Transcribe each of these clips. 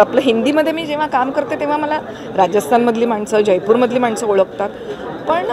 आपलं हिंदीमध्ये मी जेव्हा काम करते तेव्हा मला राजस्थानमधली माणसं जयपूरमधली माणसं ओळखतात. पण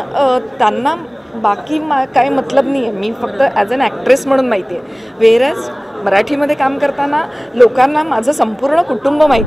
त्यांना बाकी मा काय मतलब नाही आहे मी फक्त ॲज अन ॲक्ट्रेस म्हणून माहिती आहे वेरज मराठीमध्ये काम करताना लोकांना माझं संपूर्ण कुटुंब माहीत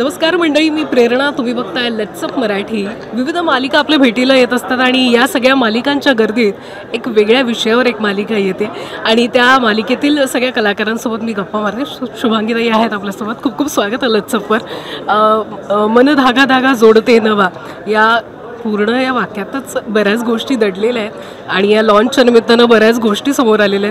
नमस्कार मंडळी मी प्रेरणा. तुम्ही बघताय लेट्सअप मराठी. विविध मालिका आपल्या भेटीला येत असतात आणि या सगळ्या मालिकांच्या गर्दीत एक वेगळ्या विषयावर एक मालिका येते. आणि त्या मालिकेतील सगळ्या कलाकारांसोबत मी गप्पा मारते. शुभांगीताई आहेत आपल्यासोबत. खूप खूप स्वागत आहे लेट्सअपवर मन धागा धागा जोडते नवा. या पूर्ण या वाक्यातच बऱ्याच गोष्टी दडलेल्या आहेत आणि या लॉन्चच्या निमित्तानं बऱ्याच गोष्टी समोर आलेल्या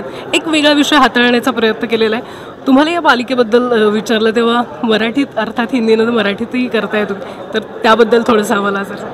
आहेत. एक वेगळा विषय हाताळण्याचा प्रयत्न केलेला आहे. तुम्हाला या मालिकेबद्दल अ, विचारलं तेव्हा मराठीत अर्थात हिंदीनं मराठीतही करताय तुम्ही तर त्याबद्दल थोडंसं आम्हाला जर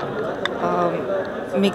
अ, मी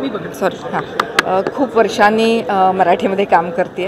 मी बघा सॉरी हां. खूप वर्षांनी मराठीमध्ये काम करते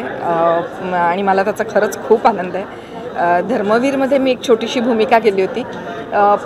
आणि मला त्याचा खरंच खूप आनंद आहे. धर्मवीरमध्ये मी एक छोटीशी भूमिका केली होती.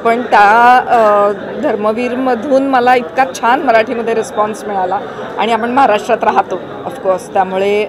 पण त्या धर्मवीरमधून मला इतका छान मराठीमध्ये रिस्पॉन्स मिळाला. आणि आपण महाराष्ट्रात राहतो ऑफकोर्स त्यामुळे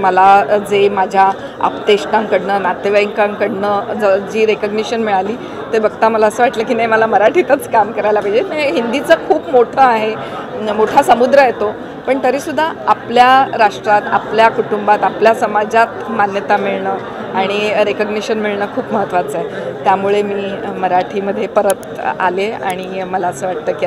मला जे माझ्या आप्तेष्टांकडनं नातेवाईकांकडनं ज जी रेकग्निशन मिळाली ते बघता मला असं वाटलं की नाही मला मराठीतच काम करायला पाहिजे. नाही हिंदीचं खूप मोठं आहे मोठा समुद्र आहे तो. पण तरीसुद्धा आपल्या राष्ट्रात आपल्या कुटुंबात आपल्या समाजात मान्यता मिळणं आणि रेकग्निशन मिळणं खूप महत्त्वाचं आहे. त्यामुळे मी मराठीमध्ये परत आले आणि मला असं वाटतं की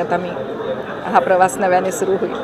आता मी हा प्रवास नव्याने सुरू होईल.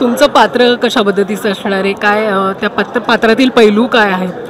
तुमचं पात्र कशा पद्धतीचं असणार आहे? काय त्या पात्र पात्रातील पैलू काय आहेत?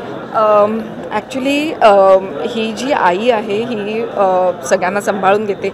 ॲक्च्युली ही जी आई आहे ही सगळ्यांना सांभाळून घेते.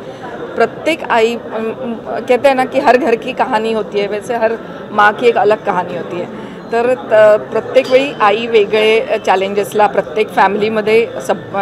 प्रत्येक आई कहते हैं ना कि हर घर की कहानी होती है वैसे हर माँ की एक अलग कहानी होती है. तर त- प्रत्येक वेळी आई वेगळे चॅलेंजेसला प्रत्येक फॅमिलीमध्ये सब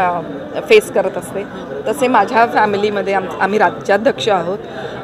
फेस करत असते. तसे माझ्या फॅमिलीमध्ये आम आम्ही राज्याध्यक्ष आहोत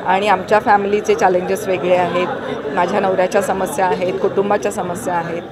आणि आमच्या फॅमिलीचे चॅलेंजेस वेगळे आहेत. माझ्या नवऱ्याच्या समस्या आहेत कुटुंबाच्या समस्या आहेत.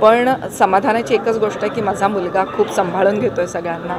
पण समाधानाची एकच गोष्ट आहे की माझा मुलगा खूप सांभाळून घेतो आहे सगळ्यांना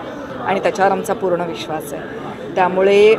आणि त्याच्यावर आमचा पूर्ण विश्वास आहे. त्यामुळे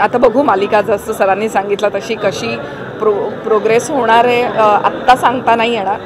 आता बघू मालिका जसं सरांनी सांगितलं तशी कशी प्रो प्रोग्रेस होणार आहे आत्ता सांगता नाही येणार.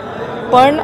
पण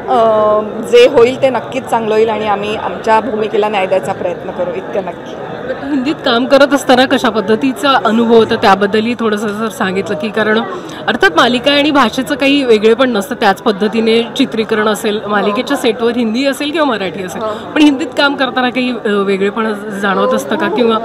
जे होईल ते नक्कीच चांगलं होईल आणि आम्ही आमच्या भूमिकेला न्याय द्यायचा प्रयत्न करू इतकं नक्की. हिंदीत काम करत असताना कशा पद्धतीचा अनुभव होता? त्याबद्दलही थोडंसं जर सांगितलं की कारण अर्थात मालिका आणि भाषेचं काही वेगळे पण नसतं त्याच पद्धतीने चित्रीकरण असेल मालिकेच्या सेटवर हिंदी असेल किंवा मराठी असेल. पण हिंदीत काम करताना काही वेगळेपण जाणवत असतं का? किंवा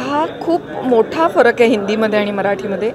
हा खूप मोठा फरक आहे हिंदीमध्ये आणि मराठीमध्ये.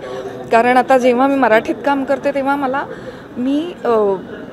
कारण आता जेव्हा मी मराठीत काम करते तेव्हा मला मी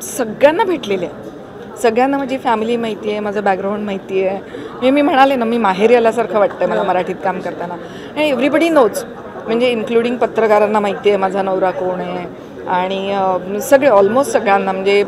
सगळ्यांना भेटलेले आहे. सगळ्यांना माझी फॅमिली माहिती आहे माझं बॅकग्राऊंड माहिती आहे. म्हणजे मी म्हणाले ना मी माहेरी आल्यासारखं वाटतं मला मराठीत काम करताना. आणि एव्हरीबडी नोज म्हणजे इन्क्लुडिंग पत्रकारांना माहिती आहे माझा नवरा कोण आहे? आणि सगळे ऑलमोस्ट सगळ्यांना. म्हणजे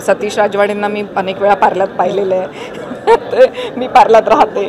सतीश राजवाडेंना मी अनेक वेळा पार्लात पाहिलेलं आहे. ते मी पार्ल्यात राहते.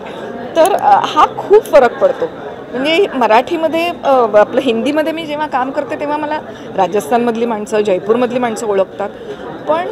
तर हा खूप फरक पडतो. म्हणजे मराठीमध्ये आपलं हिंदीमध्ये मी जेव्हा काम करते तेव्हा मला राजस्थानमधली माणसं जयपूरमधली माणसं ओळखतात. पण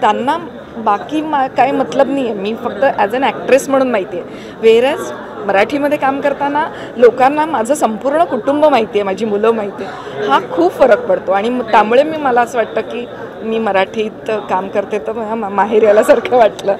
त्यांना बाकी मा काय मतलब नाही आहे मी फक्त ॲज अन ॲक्ट्रेस म्हणून माहिती आहे वेरज मराठीमध्ये काम करताना लोकांना माझं संपूर्ण कुटुंब माहिती आहे माझी मुलं माहिती आहे हा खूप फरक पडतो. आणि त्यामुळे मी मला असं वाटतं की मी मराठीत काम करते तर मला माहेर माहेरी वाटलं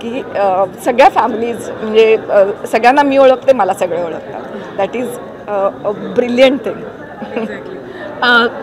की सगळ्या फॅमिलीज म्हणजे सगळ्यांना मी ओळखते मला सगळे ओळखतात. That is a brilliant thing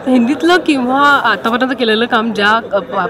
हिंदीतलं किंवा आतापर्यंत केलेलं काम ज्या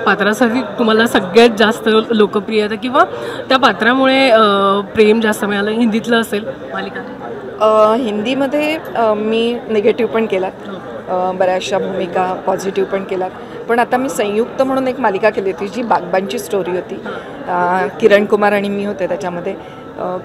पात्रासाठी तुम्हाला सगळ्यात जास्त लोकप्रिय आहे किंवा त्या पात्रामुळे प्रेम जास्त मिळालं हिंदीतलं असेल मालिका? हिंदीमध्ये मी निगेटिव्ह पण केलात अ, बऱ्याचशा भूमिका पॉझिटिव्ह पण केलात पण आता मी संयुक्त म्हणून एक मालिका केली होती जी बागबांची स्टोरी होती. किरण कुमार आणि मी होते त्याच्यामध्ये.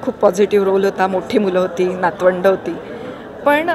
खूप पॉझिटिव्ह रोल होता मोठी मुलं होती नातवंड होती. पण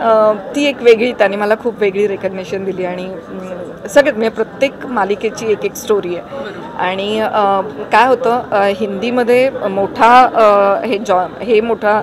ती एक वेगळी त्याने मला खूप वेगळी रेकग्नेशन दिली आणि सगळ्यात म्हणजे प्रत्येक मालिकेची एक एक स्टोरी आहे. आणि काय होतं हिंदीमध्ये मोठा हे जॉ हे मोठा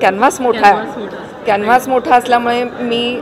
कॅनव्हास मोठा आहे. कॅनव्हास मोठा असल्यामुळे मी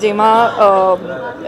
जेव्हा अ,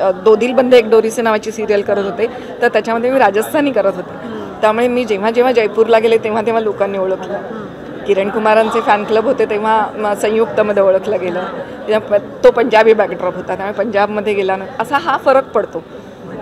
अ, दो दिल बंदे एक दोरीसे नावाची सिरियल करत होते तर त्याच्यामध्ये मी राजस्थानी करत होते. त्यामुळे मी जेव्हा जेव्हा जयपूरला गेले तेव्हा तेव्हा लोकांनी ओळखलं. किरण कुमारांचे फॅन क्लब होते तेव्हा संयुक्तमध्ये ओळखलं गेलं. तेव्हा प- तो पंजाबी बॅकड्रॉप होता त्यामुळे पंजाबमध्ये गेला असा हा फरक पडतो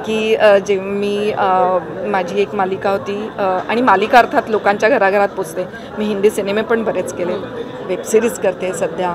की जे मी माझी एक मालिका होती आणि मालिका अर्थात लोकांच्या घराघरात पोचते. मी हिंदी सिनेमे पण बरेच केले. वेबसिरीज करते सध्या.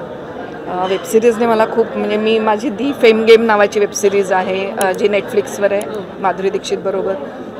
वेबसिरीजने मला खूप म्हणजे मी माझी दी फेम गेम नावाची वेबसिरीज आहे जी नेटफ्लिक्सवर आहे माधुरी दीक्षित बरोबर.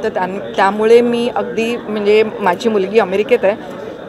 तर त्यां त्यामुळे मी अगदी म्हणजे माझी मुलगी अमेरिकेत आहे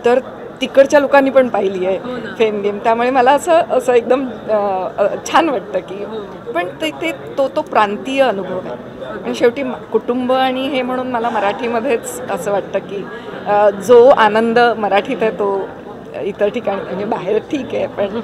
तर तिकडच्या लोकांनी पण पाहिली आहे फेम गेम त्यामुळे मला असं असं एकदम छान वाटतं की पण ते ते तो तो प्रांतीय अनुभव आहे. आणि शेवटी कुटुंब आणि हे म्हणून मला मराठीमध्येच असं वाटतं की जो आनंद मराठीत आहे तो इतर ठिकाणी म्हणजे बाहेर ठीक आहे पण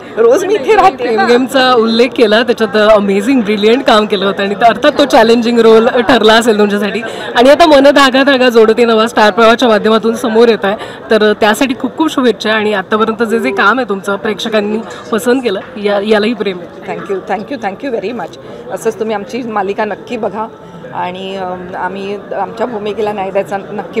रोज मी इथे राहते. गेमचा उल्लेख केला त्याच्यात अमेझिंग ब्रिलियंट काम केलं होतं. आणि अर्थात तो चॅलेंजिंग रोल ठरला असेल तुमच्यासाठी. आणि आता मन धागा धागा जोडते नवा स्टार प्रवाहाच्या माध्यमातून समोर येत आहे. तर त्यासाठी खूप खूप शुभेच्छा आणि आतापर्यंत जे जे काम आहे तुमचं प्रेक्षकांनी पसंत केलं या यालाही प्रेम आहे. Thank you thank you thank you very much असंच तुम्ही आमची मालिका नक्की बघा. आणि आम्ही आमच्या भूमिकेला न्याय द्यायचा नक्की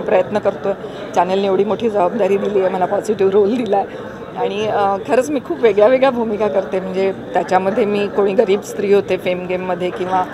प्रयत्न करतो चॅनलने एवढी मोठी जबाबदारी दिली आहे मला पॉझिटिव्ह रोल दिला आहे आणि खरंच मी खूप वेगळ्या वेगळ्या भूमिका करते. म्हणजे त्याच्यामध्ये मी कोणी गरीब स्त्री होते फेम गेममध्ये किंवा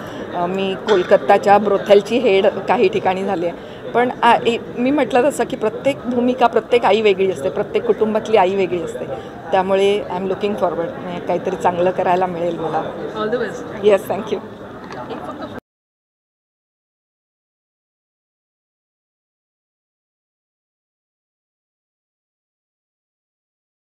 मी कोलकाताच्या ब्रोथेलची हेड काही ठिकाणी झाली आहे. पण आ, मी म्हटलं तसं की प्रत्येक भूमिका प्रत्येक आई वेगळी असते. प्रत्येक कुटुंबातली आई वेगळी असते. त्यामुळे आय एम लुकिंग फॉरवर्ड. काहीतरी चांगलं करायला मिळेल मला. All the best yes thank you